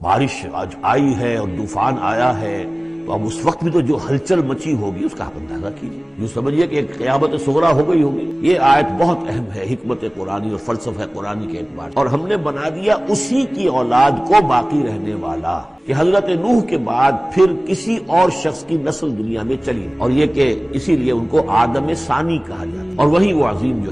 बारिश आज आई है और तूफ़ान आया है तो अब उस वक्त भी तो जो हलचल मची होगी, उसका आप अंदाज़ा कीजिए। जो समझिए कि एक क्यामत सोरा हो गई होगी। ये आयत बहुत अहम है, हिकमत कुरानी और फलसफा कुरानी के एतबार और हमने बना दिया उसी की औलाद को बाकी रहने वाला, कि हज़रत नूह के बाद फिर किसी और शख्स की नस्ल दुनिया में चली। और ये कि इसीलिए उनको आदम सानी कहा जाता और वही वो अजीम जो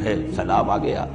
है, सैलाब आ गया।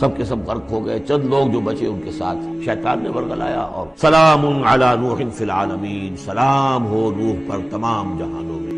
सबके सब गर्क हो गए, चंद लोग जो बचे उनके साथ। शैतान ने वर्गलाया और सलाम अला नूह फिलआलमीन सलाम हो नूह पर तमाम जहानों में।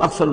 अक्सर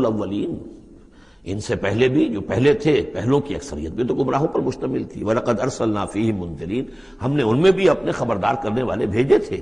इनसे पहले भी, जो पहले थे, पहलों की अक्सरियत भी तो गुमराहों पर मुश्तमिल थी। वरकद अरसल नाफी मुंतरीन हमने उनमें भी अपने खबरदार करने वाले भेजे थे।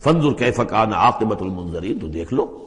फंजुर कैफकान आकबतुल मुंजरीन तो देख लो।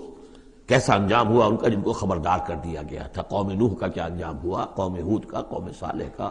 कैसा अंजाम हुआ उनका जिनको खबरदार कर दिया गया था। कौम नूह का क्या अंजाम हुआ? कौम हूद का, कौम साले का,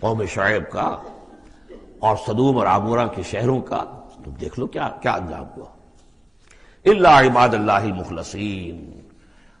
कौम शायब का, और सदूम और आमूरा के शहरों का। तो देख लो क्या क्या अंजाम हुआ। इल्ला इबाद मुखलसीन।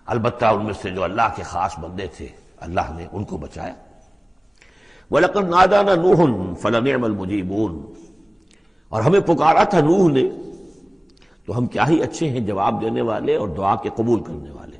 अलबत् उनमें से जो अल्लाह के खास बंदे थे, अल्लाह ने उनको बचाया। वलकर नादाना नूहन फलन मुजीबून। और हमें पुकारा था नूह ने तो हम क्या ही अच्छे हैं जवाब देने वाले और दुआ के कबूल करने वाले।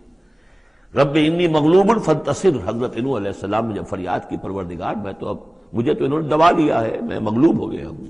रब इन्नी मगलूबन फंतसिर, हज़रत सलाम ने जब फरियाद की, परवरदिगार, मैं तो अब, मुझे तो इन्होंने दबा लिया है, मैं मगलूब हो गया हूँ।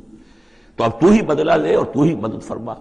तो अब तू ही बदला ले और तू ही मदद फरमा।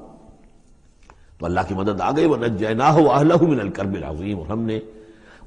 तो अल्लाह की मदद आ गई वह नजैना हो मिनल करब अजीम, और हमने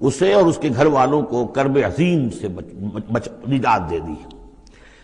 उसे और उसके घर वालों को करब अजीम से निजात दे दी।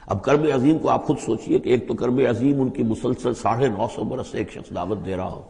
अब कर्ब अजीम को आप खुद सोचिए कि एक तो कर्ब अजीम उनकी मुसलसल साढ़े नौ सौ बरस से एक शख्स दावत दे रहा हो,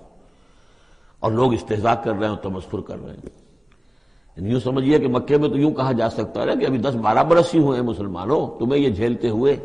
और लोग इस्तेजा कर रहे हो तमस्फुर कर रहे हैं। यूँ समझिए कि मक्के में तो यूँ कहा जा सकता है कि अभी दस बारह बरस ही हुए हैं मुसलमानों, तुम्हें ये झेलते हुए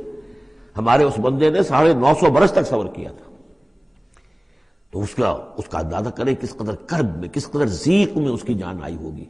हमारे उस बंदे ने साढ़े नौ सौ बरस तक सबर किया था। तो उसका उसका अंदाज़ा करें किस कदर कर्ब में, किस कदर जीक में उसकी जान आई होगी।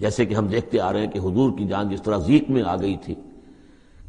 जैसे कि हम देखते आ रहे हैं कि हजूर की जान जिस तरह जीक में आ गई थी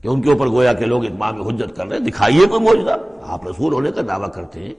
कि उनके ऊपर गोया के लोग इतमाम हुज्जत कर रहे हैं, दिखाइए कोई मौजदा। आप रसूल होने का दावा करते हैं।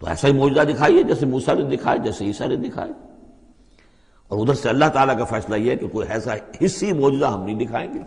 तो ऐसा ही मौजदा दिखाइए, जैसे मूसा ने दिखाए जैसे ईसा ने दिखाए और उधर से अल्लाह ताला का फैसला यह है कि कोई ऐसा हिस्सी मौजदा हम नहीं दिखाएँगे।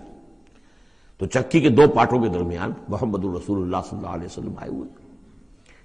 तो चक्की के दो पार्टों के दरमियान मोहम्मद अलैहि वसल्लम आए हुए।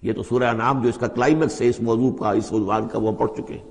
ये तो सूर्य नाम जो इसका क्लाइमेक्स है, इस मौजू का, इस उजवान का, वो पढ़ चुके हैं।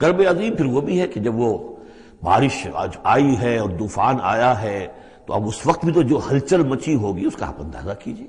कर्ब अजीम फिर वो भी है कि जब वो बारिश आज आई है और तूफ़ान आया है तो अब उस वक्त भी तो जो हलचल मची होगी, उसका आप अंदाज़ा कीजिए।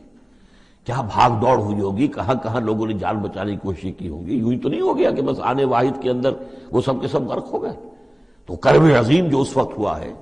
क्या भाग दौड़ हुई होगी? कहाँ कहाँ लोगों ने जान बचाने की कोशिश की होगी? यूँ ही तो नहीं हो गया कि बस आने वाहिद के अंदर वो सब के सब गर्क हो गए? तो कर्म अजीम जो उस वक्त हुआ है,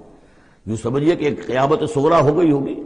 यूँ समझिए कि एक क्यामत सोरा हो गई होगी।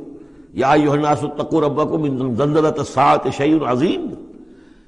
या योहनासतकुर अब्बा को सात अजीम।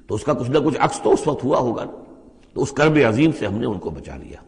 तो उसका कुछ ना कुछ अक्स तो उस वक्त हुआ होगा। तो उस कर्म अजीम से हमने उनको बचा लिया।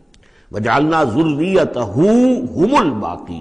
वजालना जुर्रियत हुमुल बाकी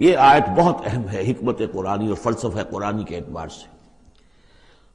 ये आयत बहुत अहम है, हिकमत कुरानी और फलसफा कुरानी के एतबार से।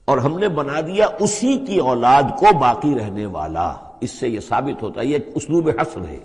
और हमने बना दिया उसी की औलाद को बाकी रहने वाला। इससे यह साबित होता है यह उसलूब हसर है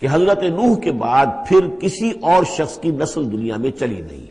कि हज़रत नूह के बाद फिर किसी और शख्स की नस्ल दुनिया में चली नहीं।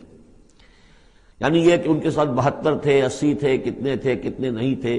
यानी यह कि उनके साथ बहत्तर थे, अस्सी थे, कितने थे, कितने नहीं थे।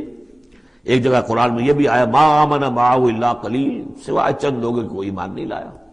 एक जगह कुरान में यह भी आया मामन माउल्ला कलील सिवाय चंद लोगों को ईमान नहीं लाया।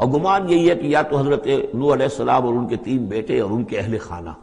और गुमान यही है कि या तो हज़रत नू सलाम और उनके तीन बेटे और उनके अहल खाना।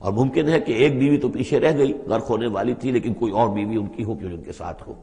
और मुमकिन है कि एक बीवी तो पीछे रह गई, गर्क होने वाली थी, लेकिन कोई और बीवी उनकी हो कि उनके साथ हो।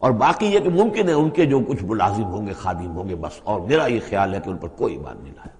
और बाकी यह कि मुमकिन है उनके जो कुछ मुलाजिम होंगे, खादिम होंगे, बस और मेरा ये ख्याल है कि उन पर कोई ईमान नहीं लाया।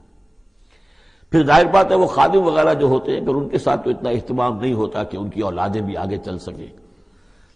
फिर ज़ाहिर बात है वो खादिम वगैरह जो होते हैं, फिर उनके साथ तो इतना इस्तेमाल नहीं होता कि उनकी औलादें भी आगे चल सकें।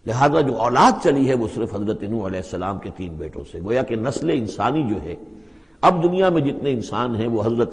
लिहाजा जो औलाद चली है, वो सिर्फ़ हज़रत नूसम के तीन बेटों से। गोया कि नस्ल इंसानी जो है, अब दुनिया में जितने इंसान हैं, वो हज़रत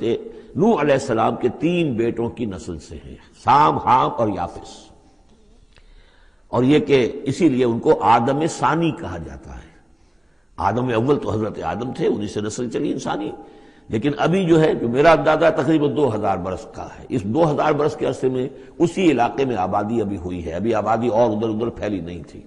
नू सलाम के तीन बेटों की नस्ल से हैं, साम, हाम और याफिस। और ये कि इसीलिए उनको आदम सानी कहा जाता है। आदम अव्वल तो हज़रत आदम थे, उन्हीं से नस्ल चली इंसानी। लेकिन अभी जो है, जो मेरा अंदाज़ा तकरीबन दो हज़ार बरस का है। इस दो हज़ार बरस के अरसे में उसी इलाके में आबादी अभी हुई है। अभी आबादी और उधर उधर फैली नहीं थी।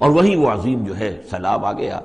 और वही वो अजीम जो है, सैलाब आ गया।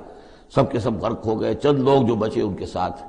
सबके सब गर्क हो गए। चंद लोग जो बचे उनके साथ।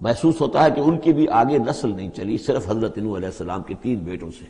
महसूस होता है कि उनकी भी आगे नस्ल नहीं चली, सिर्फ़ हज़रत सलाम के तीन बेटों से।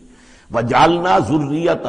वह जालना जुर्रियत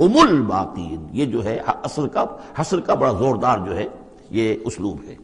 उमुल बाकीन। ये जो है असर का हसर का बड़ा जोरदार जो है, ये उसलूब है।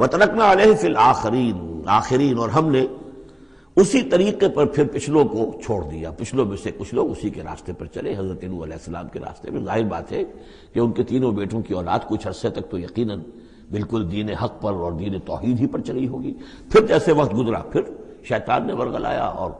व तरकना फिल आखरीन आखरीन, और हमने उसी तरीके पर फिर पिछलों को छोड़ दिया। पिछलों में से कुछ लोग उसी के रास्ते पर चले, हज़रत नूसलाम के रास्ते में। ज़ाहिर बात है कि उनके तीनों बेटों की औलाद कुछ अरसे तक तो यकीनन बिल्कुल दीन हक पर और दीन तोहहीद ही पर चली होगी। फिर जैसे वक्त गुजरा, फिर शैतान ने वर्गलाया और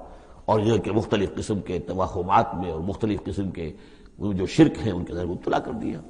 और यह कि मुख्तलिफ़ किस्म के तवाहमात में और मुख्तलिफ़ किस्म के जो शिरक हैं उनके अंदर मुबतला कर दिया।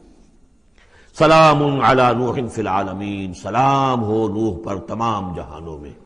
सलाम अला नूह फिलआलमीन सलाम हो नूह पर तमाम जहानों में।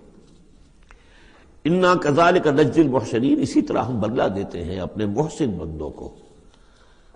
इन्ना कजाल का नजल मोहसरीन इसी तरह हम बदला देते हैं अपने मोहसिन बंदों को।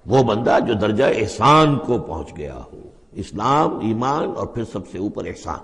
वो बंदा जो दर्जा एहसान को पहुँच गया हो। इस्लाम, ईमान और फिर सबसे ऊपर एहसान।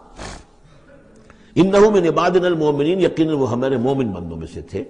इन नहू में निबादन मोमिन यकीन वो हमारे मोमिन बंदों में से थे।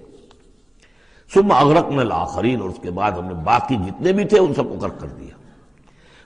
सुम अगरक नल आखरीन, और उसके बाद हमने बाकी जितने भी थे, उन सबको गर्क कर दिया।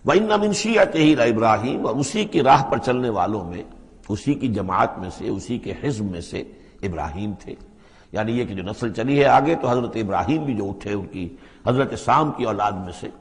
वह नमिनशियत ही इब्राहिम, और उसी की राह पर चलने वालों में, उसी की जमात में से, उसी के हिज्म में से इब्राहिम थे। यानी ये कि जो नस्ल चली है आगे तो हज़रत इब्राहिम भी जो उठे उनकी, हज़रत शाम की औलाद में से।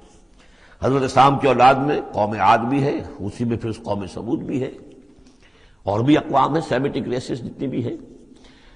हज़रत शाम की औलाद में कौम आद भी है, उसी में फिर कौम सबूत भी है। और भी अकवाम है, सेमेटिक रेसिस जितनी भी है।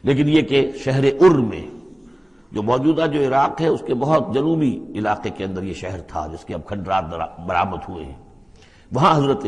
लेकिन ये कि शहर उर्र में जो मौजूदा जो इराक है उसके बहुत जनूबी इलाके के अंदर ये शहर था जिसके अब खंडरात बरामद हुए हैं। वहाँ हज़रत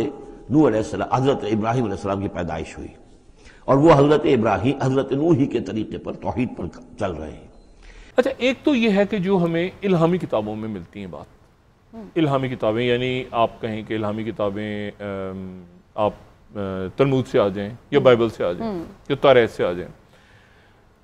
नू हज़रत इब्राहिम की पैदाइश हुई। और वो हज़रत इब्राहिम हज़रत नू ही के तरीके पर तोहहीद पर चल रहे हैं। अच्छा एक तो ये है कि जो हमें इल्हामी किताबों में मिलती हैं बात। हम्म। इल्हामी किताबें यानी आप कहें कि इल्हामी किताबें आप तरमूद से आ जाएँ या बाइबल से आ जाएँ हम्म। या तारैत से आ जाएँ।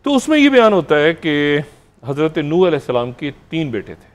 तो उसमें ये बयान होता है कि हज़रत नू सलाम के तीन बेटे थे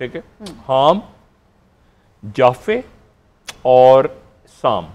ठीक है हम्म। हाम जाफे और साम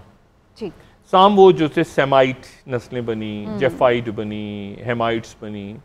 ठीक साम वो जो थे सेमाइट नस्लें बनी जेफाइट हम्म। बनी हेमाइट्स बनी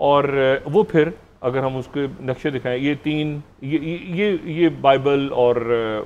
और वो फिर अगर हम उसके नक्शे दिखाएँ ये तीन ये ये ये बाइबल और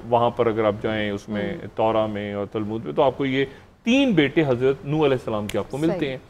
वहाँ पर अगर आप जाएँ उसमें हम्म। तौरा में और तलमुद में तो आपको ये तीन बेटे हज़रत नू सलाम के आपको मिलते हैं।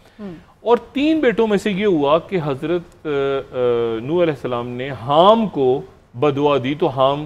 और तीन बेटों में से ये हुआ कि हज़रत नू सलाम ने हाम को बदुआ दी तो हाम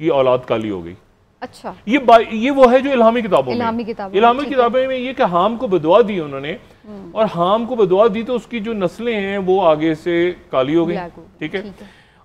की औलाद काली हो गई। अच्छा। ये ये वो है जो इलामी किताबों इलामी किताबें इलामी किताबें में ये कि हाम को बदवा दी उन्होंने हम्म। और हाम को बदवा दी तो उसकी जो नस्लें हैं वो आगे से काली हो गई ठीक है?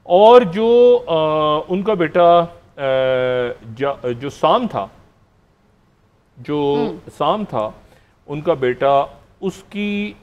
और जो आ, उनका बेटा आ, जो साम था जो हम्म। साम था उनका बेटा उसकी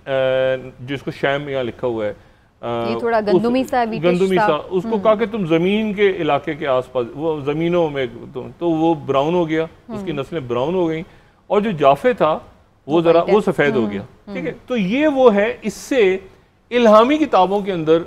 जिसको शैम यहाँ लिखा हुआ है ये थोड़ा गंदुमी सा गंदुमी सा उसको हम्म। कहा कि तुम ज़मीन के इलाके के आसपास वो जमीनों में तो, तो वो ब्राउन हो गया हम्म। उसकी नस्लें ब्राउन हो गई और जो जाफे था वो जरा वो सफ़ेद हो हम्म, गया ठीक है? तो ये वो है इससे इल्हामी किताबों के अंदर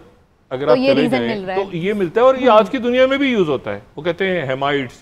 अगर तो आप चले जाएँ तो ये मिलता है और ये आज की दुनिया में भी यूज़ होता है। वो कहते हैं हेमाइट्स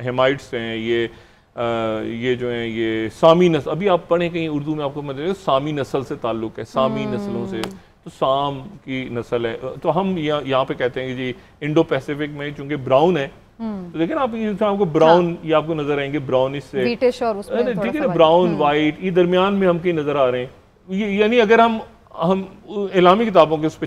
हेमाइट्स हैं ये ये जो है ये सामी नस्ल अभी आप पढ़े कहीं उर्दू में आपको मतलब सामी नस्ल से ताल्लुक है सामी नस्लों से तो साम की नस्ल है। तो हम यहाँ यहाँ पे कहते हैं कि जी इंडो पैसिफिक में चूँकि ब्राउन है हम्म। तो देखिए आप आपको ब्राउन हाँ। ये आपको नज़र आएँगे ब्राउन इससे ठीक है ना ब्राउन वाइट ये दरमियान में हम कहीं नज़र आ रहे हैं। ये यानी अगर हम हम इलामी किताबों के उस पर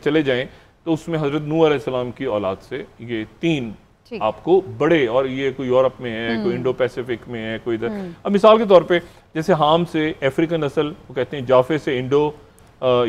चले जाएँ तो उसमें हज़रत नू आसमाम की औलाद से ये तीन आपको बड़े और ये कोई यूरोप में है कोई इंडो हम्म। पैसिफिक में है कोई इधर हम्म। अब मिसाल के तौर पे जैसे हाम से अफ्रीकन नस्ल वो कहते हैं जाफे से इंडो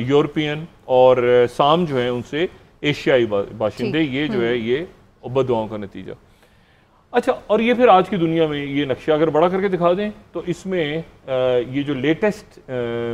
यूरोपियन और साम जो है उनसे एशियाई बाशिंदे ये जो है हम्म। ये बदुआओं का नतीजा अच्छा और ये फिर आज की दुनिया में ये नक्शा अगर बड़ा करके दिखा दें तो इसमें ये जो लेटेस्ट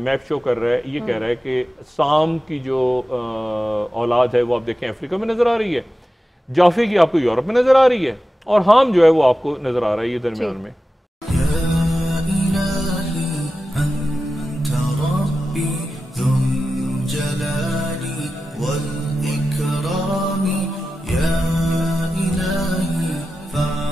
मैप शो कर रहा है ये कह रहा है कि साम की जो औलाद है वो आप देखें अफ्रीका में नज़र आ रही है जाफे की आपको यूरोप में नज़र आ रही है और हाम जो है वो आपको नज़र आ रहा है ये दरमियान में।